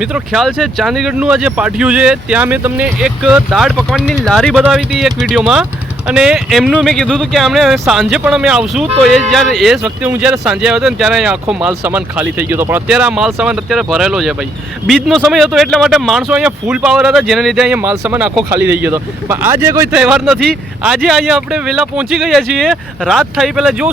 મિત્રો, ખ્યાલ છે ચાંદીગઢનું આ જે પાટિયું છે, ત્યાં મેં તમને એક દાળ પકવાનની લારી બતાવી હતી એક વિડીયોમાં. અને એમનું મેં કીધું હતું કે અમને સાંજે પણ અમે આવશું, તો એ જ્યારે, એ વખતે હું જ્યારે સાંજે આવ્યો હતો ને ત્યારે અહીંયા આખો માલ સામાન ખાલી થઈ ગયો હતો. પણ અત્યારે આ માલ સામાન અત્યારે ભરેલો છે ભાઈ. બીજનો સમય હતો એટલા માટે માણસો અહીંયા ફૂલ પાવર હતા, જેને લીધે અહીંયા માલ સામાન આખો ખાલી થઈ ગયો હતો. પણ આજે કોઈ તહેવાર નથી. આજે અહીંયા આપણે વહેલા પહોંચી ગયા છીએ. રાત થઈ પહેલાં જો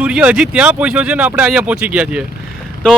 સૂર્ય હજી ત્યાં પહોંચ્યો છે ને આપણે અહીંયા પહોંચી ગયા છીએ. તો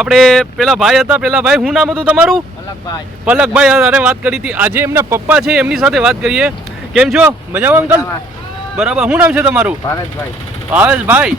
આપણે પેલા ભાઈ હતા પેલા ભાઈ શું નામ હતું તમારું? પલકભાઈ. પલકભાઈ અરે વાત કરી હતી. આજે એમના પપ્પા છે એમની સાથે વાત કરીએ. કેમ છો? મજામાં અંકલ? બરાબર. શું નામ છે તમારું? ભાવેશભાઈ. ભાવેશભાઈ.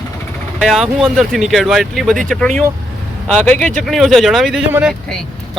આ હું અંદરથી નીકળવા આ એટલી બધી ચટણીઓ આ કઈ કઈ ચટણીઓ છે જણાવી દેજો મને?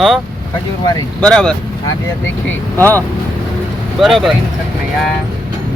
હા? ખજૂરવાળી. બરાબર. હા. બરાબર.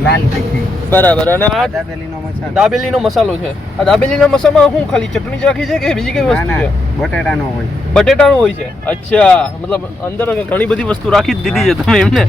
લાલ તીખી. બરાબર અને આ આ દાબેલીનો મસાલો. દાબેલીનો મસાલો છે. આ દાબેલીના મસાલામાં શું ખાલી ચટણી જ રાખી છે કે બીજી કઈ વસ્તુ છે? બટેટાનો હોય. બટેટાનો હોય છે. અચ્છા મતલબ અંદર ઘણી બધી વસ્તુ રાખી જ દીધી છે તમે એમને.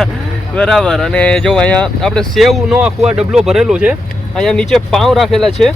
બરાબર અને જો અહીંયા આપણે સેવનો આખો આ ડબલો ભરેલો છે. અહીંયા નીચે પાઉં રાખેલા છે.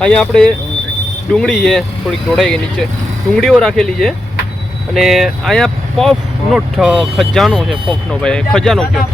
અહીંયા આપણે ડુંગળી છે થોડીક ઢોળાઈ ગઈ નીચે. ડુંગળીઓ રાખેલી છે. અને અહીંયા પફનો ખજાનો છે પફનો ભાઈ ખજાનો કયો?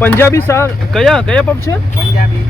પંજાબી સા કયા કયા પબ છે? પંજાબી.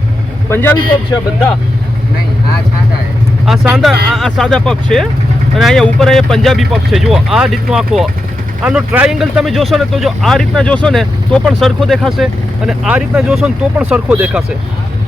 પંજાબી પબ છે બધા? નહીં આ સાદા આ સાદા આ સાદા પબ છે. અને અહીંયા ઉપર અહીંયા પંજાબી પબ છે. જુઓ આ રીતનો આખો. આનો ટ્રાયેંગલ તમે જોશો ને તો જો આ રીતના જોશો ને તો પણ સરખો દેખાશે. અને આ રીતના જોશો ને તો પણ સરખો દેખાશે.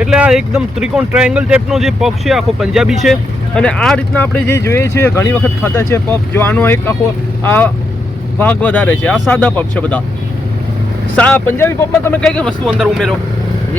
એટલે આ એકદમ ત્રિકોણ ટ્રાયેંગલ ટાઈપનો જે પફ છે આખો પંજાબી છે. અને આ રીતના આપણે જે જોઈએ છીએ ઘણી વખત ખાતા છે પફ જો આનો એક આખો આ ભાગ વધારે છે. આ સાદા પફ છે બધા. સા પંજાબી પોપમાં તમે કઈ કઈ વસ્તુ અંદર ઉમેરો?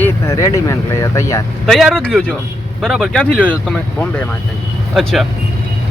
એ રેડીમેડ લઈએ તૈયાર. તૈયાર જ લ્યો છો? બરાબર ક્યાંથી લ્યો છો તમે? બોમ્બે માંથી અચ્છા.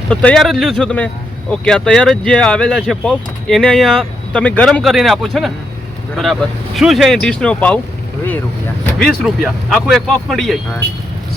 તો તૈયાર જ લ્યો છો તમે? ઓકે આ તૈયાર જ જે આવેલા છે પફ એને અહીંયા તમે ગરમ કરીને આપો છો ને? બરાબર. શું છે અહીં ડીશનો પાઉ? વીસ રૂપિયા. વીસ રૂપિયા. આખું એક પફ મળી જાય?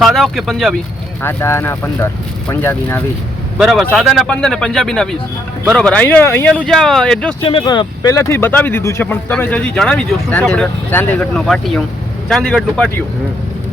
સાદા ઓકે પંજાબી? સાદાના પંદર પંજાબીના વીસ. બરાબર સાદાના પંદર ને પંજાબીના વીસ. બરાબર અહીંયા અહીંયાનું જે એડ્રેસ છે મેં પહેલાથી બતાવી દીધું છે પણ તમે હજી જણાવી દો શું આપણે? ચાંદીગઢનું પાટિયું. ચાંદીગઢનું પાટિયું.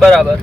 બરાબર.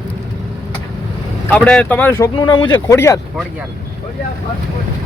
આપણે તમારા શોપનું નામ શું છે? ખોડિયાર? ખોડિયાર.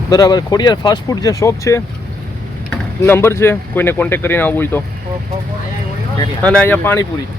બરાબર ખોડિયાર ફાસ્ટ ફૂડ જે શોપ છે નંબર છે કોઈને કોન્ટેક્ટ કરીને આવવું હોય તો. અને અહીંયા પાણીપુરી.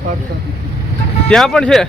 ત્યાં પણ છે?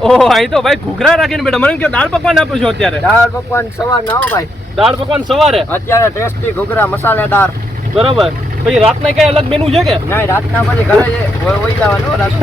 ઓહો અહીં તો ભાઈ ઘૂઘરા રાખીને બેટા મને કે દાળ પકવાન આપું છું અત્યારે. દાળ પકવાન સવાર ના ભાઈ. દાળ પકવાન સવારે? અત્યારે ટેસ્ટી ઘૂઘરા મસાલેદાર. બરોબર. પછી રાતના કઈ અલગ મેનુ છે કે? નહીં રાતના પછી ઘરે વહી જવાનું રાત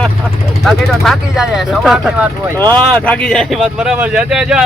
બાકી તો થાકી જાય સવારની વાત હોય. હા થાકી જાય એ વાત બરાબર છે. અત્યારે જો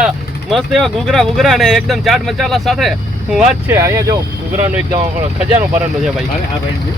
મસ્ત એવા ઘૂઘરા ઘૂઘરા ને એકદમ ચાટ મસાલા સાથે હું વાત છે. અહીંયા જો ઘૂઘરાનો એકદમ ખજાનો ભરેલો છે ભાઈ.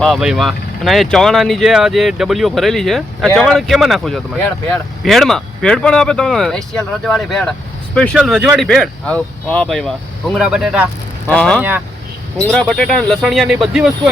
વાહ ભાઈ વાહ. અને અહીંયા ચવાણાની જે આ જે ડબલીઓ ભરેલી છે આ. ચવાણા કેમાં નાખો છો તમે? ભેળ ભેળ. ભેળમાં? ભેળ પણ આપે તમે સ્પેશિયલ રજવાડી ભેળ. સ્પેશિયલ રજવાડી ભેળ? વાહ ભાઈ વાહ. બટેટા હા, હા. બટેટા અને લસણિયા ની બધી વસ્તુ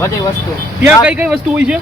બધી વસ્તુ. ત્યાં કઈ કઈ વસ્તુ હોય છે?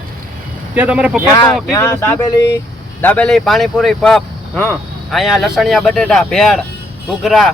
ત્યાં તમારા પપ્પા કઈ? દાબેલી દાબેલી પાણીપુરી પપ હા. અહીંયા લસણિયા બટેટા ભેળ ઘૂઘરા.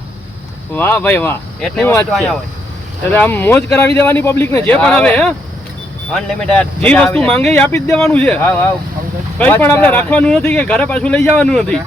વાહ ભાઈ વાહ. એટલી વસ્તુ અહીંયા હોય. એટલે આમ મોજ કરાવી દેવાની પબ્લિક ને જે પણ આવે હે. અનલિમિટેડ જે વસ્તુ માંગે એ આપી જ દેવાનું છે. કઈ પણ આપણે રાખવાનું નથી કે ઘરે પાછું લઈ જવાનું નથી.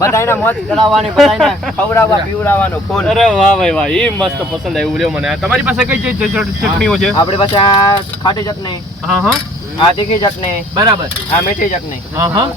બધાયને મોજ કરાવવાની બધાયને ખવડાવવા પીવડાવવાનું ફૂલ. અરે વાહ ભાઈ વાહ એ મસ્ત પસંદ આવ્યું લ્યો મને. તમારી પાસે કઈ ચટણીઓ છે? આપણી પાસે આ ખાટી ચટણી. હા હા. આ તીખી ચટણી બરાબર. આ મીઠી ચટણી હા હા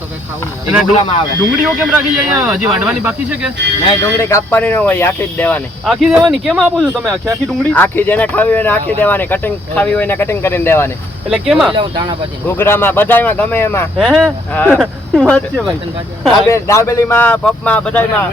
એ અને ડુંગળામાં આવે. ડુંગળીઓ કેમ રાખી છે અહીંયા? હજી વાઢવાની બાકી છે કે? નહીં ડુંગળી કાપવાની ન હોય આખી જ દેવાની. આખી દેવાની? કેમ આપો છો તમે આખી? આખી ડુંગળી? આખી જેને ખાવી હોય ને આખી દેવાની. કટિંગ ખાવી હોય ને કટિંગ કરીને દેવાની. એટલે કેમાં? ઘોઘરામાં બધાયમાં ગમે એમાં. હે વાત છે ભાઈ. દાબે- દાબેલીમાં પપમાં બધાયમાં.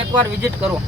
એકવાર વિઝિટ કરો.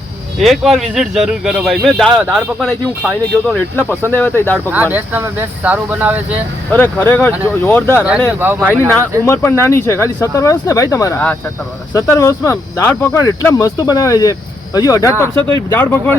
એક વાર વિઝિટ જરૂર કરો ભાઈ. મેં દાળ પકવાન અહીંથી હું ખાઈને ગયો તો એટલા પસંદ આવ્યા એ દાળ પકવાન. બેસ્ટ તમે બેસ્ટ સારું બનાવે છે. અરે ખરેખર જોરદાર અને ભાઈની ઉંમર પણ નાની છે. ખાલી સત્તર વર્ષ ને ભાઈ તમારા? હા સત્તર વર્ષ. સત્તર વર્ષમાં દાળ પકવાન એટલા મસ્ત બનાવે છે. હજી અઢાર હા. તપશે તો દાળ પકવાન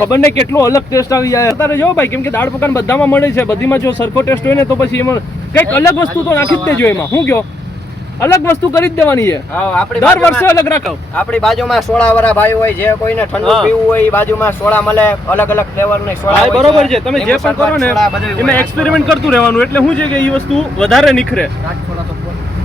ખબર ને કેટલો અલગ ટેસ્ટ આવી જાય. અત્યારે જો ભાઈ કેમ કે દાળ પકવાન બધામાં મળે છે. બધીમાં જો સરખો ટેસ્ટ હોય ને તો પછી એમાં કંઈક અલગ વસ્તુ તો નાખી જ દેજો એમાં. શું કયો? અલગ વસ્તુ કરી જ દેવાની છે. દર વર્ષે અલગ રાખો. આપણી બાજુમાં સોળા વાળા ભાઈ હોય જે કોઈને ઠંડુ પીવું હોય એ બાજુમાં સોળા મળે અલગ અલગ ફ્લેવરની હોય બરોબર છે. તમે જે પણ કરો ને એમાં એક્સપેરિમેન્ટ કરતું રહેવાનું એટલે શું છે કે એ વસ્તુ વધારે નીખરે.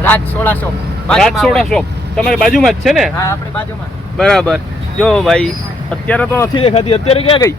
રાજ સોળા શોપ રાજ સોળા શોપ તમારી બાજુમાં જ છે ને? હા આપણી બાજુમાં. બરાબર. જો ભાઈ અત્યારે તો નથી દેખાતી. અત્યારે ક્યાં ગઈ?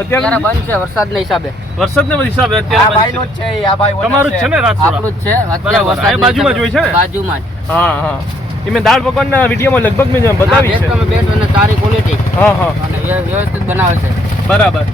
અત્યારે અત્યારે બંધ છે વરસાદના હિસાબે. વરસાદ ને હિસાબે અત્યારે ભાઈનું બંધ જ છે આ ભાઈ તમારું જ છે. ને રાજસોડા આપણું જ છે અત્યારે બરાબર. આ બાજુમાં જોઈ છે? ને? બાજુમાં જ. હા હા. એ મેં દાળ પકવાનના વિડીયોમાં લગભગ મેં બતાવી છે. તમે અમે અને સારી ક્વોલિટી હા હા. અને વ્યવસ્થિત બનાવે છે. બરાબર.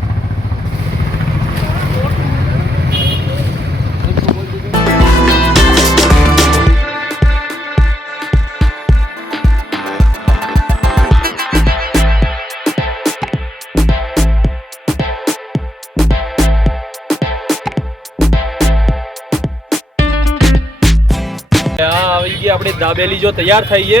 આવી ગઈ આપણે દાબેલી જો તૈયાર થઈ છે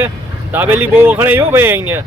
દાબેલી બહુ વખણાય હો ભાઈ અહીંયા.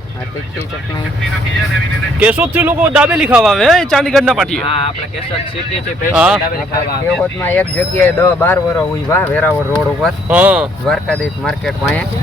કેશોદથી લોકો દાબેલી ખાવા આવે હે? ચાંદીગઢના પાટી હા આપણે કેસર શીખીએ છીએ હા. દાબેલી ખાવા આવે. કેહોતમાં એક જગ્યાએ દસ બાર વરો વા વેરાવળ રોડ ઉપર. હા. દ્વારકાધીશ માર્કેટ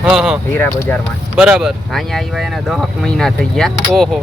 હા હીરા બજારમાં. બરાબર. અહીંયા આવ્યા એને દહક મહિના થઈ ગયા. ઓહો.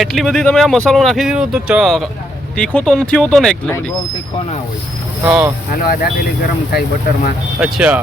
એટલી બધી તમે આ મસાલો નાખી દીધો તો ચ- તીખો તો નથી હોતો ને એટલું બધું બહુ તીખો ના હોય. હા. હાલો આ દાબેલી ગરમ થાય બટરમાં. અચ્છા.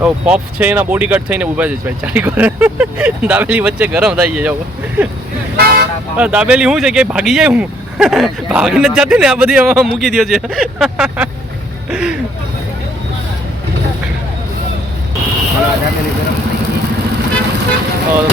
ઓ પોપ છે એના બોડીગાર્ડ થઈને ઊભા છે ભાઈ ચાલી કરે દાબેલી વચ્ચે ગરમ થઈ જાય દાબેલી શું છે કે ભાગી જાય હું? ભાગીને જ જતી ને આ બધી મૂકી દો છે.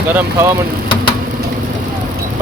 ગરમ થવા માંડ્યું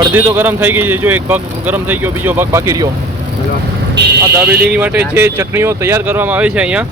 અડધી તો ગરમ થઈ ગઈ છે. જો એક ભાગ ગરમ થઈ ગયો, બીજો ભાગ બાકી રહ્યો. આ દાબેલીની માટે જે ચટણીઓ તૈયાર કરવામાં આવે છે અહીંયા.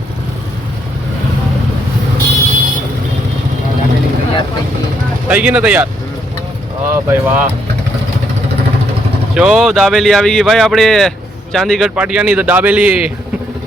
થઈ ગઈ ને તૈયાર? હા, ભાઈ, વાહ. જો દાબેલી આવી ગઈ. ભાઈ, આપણે ચાંદીગઢ પાટિયાની દાબેલી.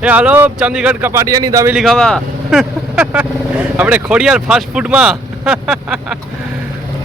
એ, હાલો, ચાંદીગઢ પાટિયાની દાબેલી ખાવા. આપણે ખોડિયાર ફાસ્ટ ફૂડમાં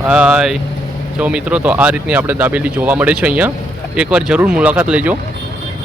જો મિત્રો, તો આ રીતની આપણે દાબેલી જોવા મળે છે અહીંયા. એકવાર જરૂર મુલાકાત લેજો.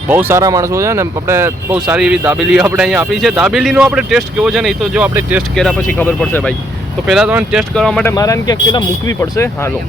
બહુ સારા માણસો છે ને, આપણે બહુ સારી એવી દાબેલી આપણે અહીંયા આપી છે. દાબેલીનો આપણે ટેસ્ટ કેવો છે ને, એ તો જો આપણે ટેસ્ટ કર્યા પછી ખબર પડશે ભાઈ. તો પહેલાં તો ટેસ્ટ કરવા માટે મારે ક્યાંક પહેલાં મૂકવી પડશે. હાલો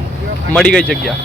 મળી ગઈ જગ્યા.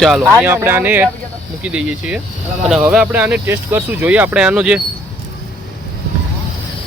ચાલો, અહીંયા આપણે આને મૂકી દઈએ છીએ. અને હવે આપણે આને ટેસ્ટ કરશું. જોઈએ આપણે આનો જે,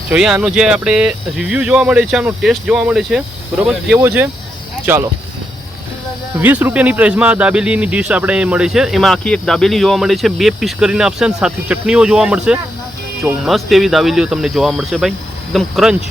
જોઈએ આનો જે આપણે રિવ્યૂ જોવા મળે છે, આનો ટેસ્ટ જોવા મળે છે. બરોબર? કેવો છે? ચાલો. વીસ રૂપિયાની પ્રાઇસમાં દાબેલીની ડીશ આપણે મળે છે. એમાં આખી એક દાબેલી જોવા મળે છે. બે પીસ કરીને આપશે અને સાથે ચટણીઓ જોવા મળશે. જો મસ્ત એવી દાબેલીઓ તમને જોવા મળશે ભાઈ. એકદમ ક્રંચ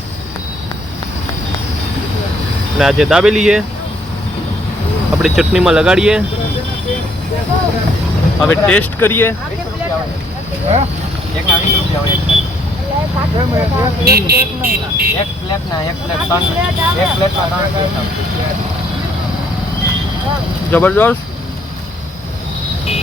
અને આ જે દાબેલી છે, આપણે ચટણીમાં લગાડીએ. હવે ટેસ્ટ કરીએ. એક. પ્લેટ ના, એક પ્લેટ ત્રણ, એક પ્લેટમાં ત્રણ પીસ જબરદસ્ત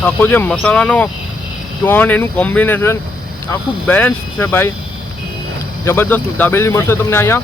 આખો જે મસાલાનો ટોન એનું કોમ્બિનેશન આખું બેલેન્સ છે ભાઈ. જબરદસ્ત દાબેલી મળશે તમને અહીંયા.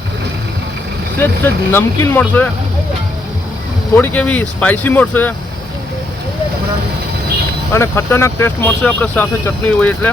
સેજ સેજ નમકીન મળશે. થોડીક એવી સ્પાઇસી મળશે. અને ખતરનાક ટેસ્ટ મળશે આપણે સાથે ચટણી હોય એટલે.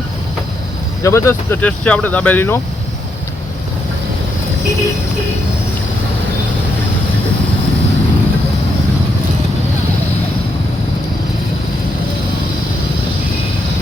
જબરદસ્ત ટેસ્ટ છે આપણે દાબેલીનો.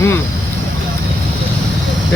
હમ.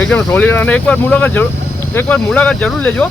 એકદમ સોલિડ અને એકવાર મુલાકાત જરૂર એકવાર મુલાકાત જરૂર લેજો.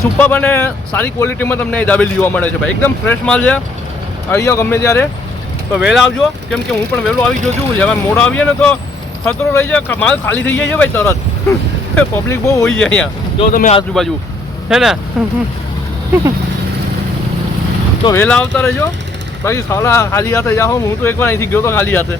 સુપર અને સારી ક્વોલિટીમાં તમને અહીં દાબેલી જોવા મળે છે ભાઈ. એકદમ ફ્રેશ માલ છે. આવી જાઓ ગમે ત્યારે. તો વહેલા આવજો. કેમ કે હું પણ વહેલો આવી ગયો છું. જેવા મોડો આવીએ ને તો ખતરો રહી જાય. માલ ખાલી થઈ જાય છે ભાઈ તરત. પબ્લિક બહુ હોય છે અહીંયા. જો તમે આજુબાજુ. હે ને? તો વહેલા આવતા રહેજો. બાકી સાલા, ખાલી હાથે જાઓ હું તો એકવાર અહીંથી ગયો તો ખાલી હાથે.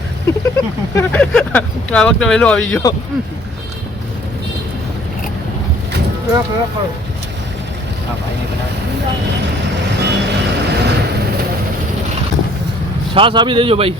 આ વખતે વહેલો આવી ગયો. છાસ આપી દેજો ભાઈ.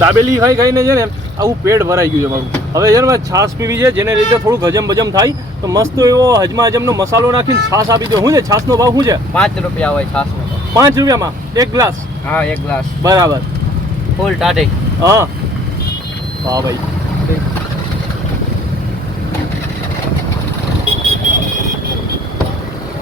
દાબેલી ખાઈ ખાઈને છે ને આવું પેટ ભરાઈ ગયું છે મારું. હવે છે ને છાસ પીવી છે, જેને લીધે થોડુંક હજમ બજમ થાય, તો મસ્ત એવો હજમા હજમનો મસાલો નાખીને છાશ આપી દો. શું છે? છાસનો ભાવ શું છે? પાંચ રૂપિયા હોય છાસનો તો. પાંચ રૂપિયામાં? એક ગ્લાસ? હા એક ગ્લાસ. બરાબર. ફૂલ ટાઢી. હા. વાહ ભાઈ.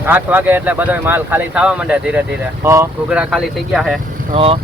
આઠ વાગે એટલે બધો માલ ખાલી થવા માંડે ધીરે ધીરે. હા. ઘૂઘરા ખાલી થઈ ગયા છે હા.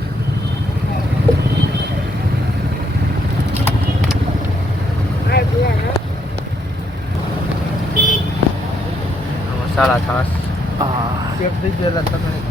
મસાલા છાશ.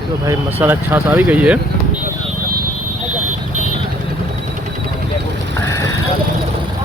તો ભાઈ મસાલા છાશ આવી ગઈ છે.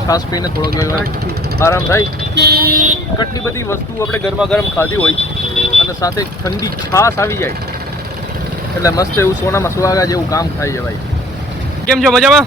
છાશ પીને થોડોક આરામ થાય. કેટલી બધી વસ્તુ આપણે ગરમા ગરમ ખાધી હોય અને સાથે ઠંડી છાશ આવી જાય. એટલે મસ્ત એવું સોનામાં સુહાગા જેવું કામ થાય છે ભાઈ. કેમ છો? મજામાં?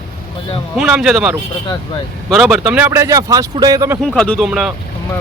શું નામ છે તમારું? પ્રકાશભાઈ. બરાબર. તમને આપણે જે ફાસ્ટ ફૂડ તમે શું ખાધું હતું હમણાં?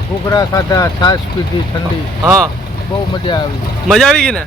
ઘૂઘરા ખાધા છાશ પીધી ઠંડી. હા. બહુ મજા આવી. મજા આવી ગઈ ને?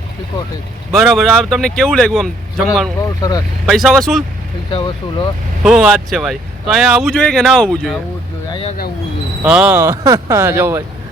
બરાબર. આ તમને કેવું લાગ્યું આમ જમવાનું? બહુ સરસ. પૈસા વસૂલ? પૈસા વસૂલ હો. હો વાત છે ભાઈ. તો અહીંયા આવવું જોઈએ કે ના આવવું જોઈએ? આવવું જોઈએ. અહીંયા જ આવવું જોઈએ. હા. જો ભાઈ.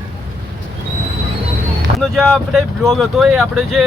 આજનો જે આપણે બ્લોગ હતો એ આપણે જે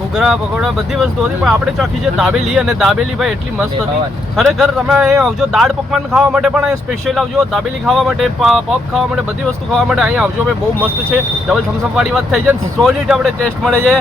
ઘૂઘરા પકોડા બધી વસ્તુ હતી પણ આપણે ચોખી છે દાબેલી અને દાબેલી ભાઈ એટલી મસ્ત હતી. ખરેખર તમે અહીંયા આવજો દાળ પકવાન ખાવા માટે પણ અહીંયા સ્પેશિયલ આવજો દાબેલી ખાવા માટે પપ ખાવા માટે બધી વસ્તુ ખાવા માટે અહીંયા આવજો ભાઈ બહુ મસ્ત છે. ડબલ થમ્સઅપ વાળી વાત થઈ છે ને સોલિડ આપણે ટેસ્ટ મળે છે.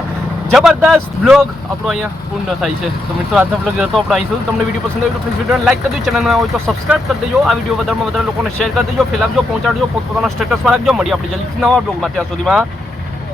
જબરદસ્ત બ્લોગ આપણો અહીંયા પૂર્ણ થાય છે. તો મિત્રો આજનો બ્લોગ હતો આપણે સુધી તમને વીડિયો પસંદ આવ્યો તો પ્લીઝ વિડીયોને લાઈક કરી ચેનલ ના હોય તો સબસ્ક્રાઈબ કરી દેજો. આ વીડિયો વધારેમાં વધારે લોકોને શેર કરી દેજો ફેલાવજો પહોંચાડજો પોતપોતાના સ્ટેટસમાં રાખજો. મળી આપણે જલ્દીથી નવા બ્લોગમાં ત્યાં સુધીમાં.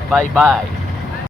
Bye-bye.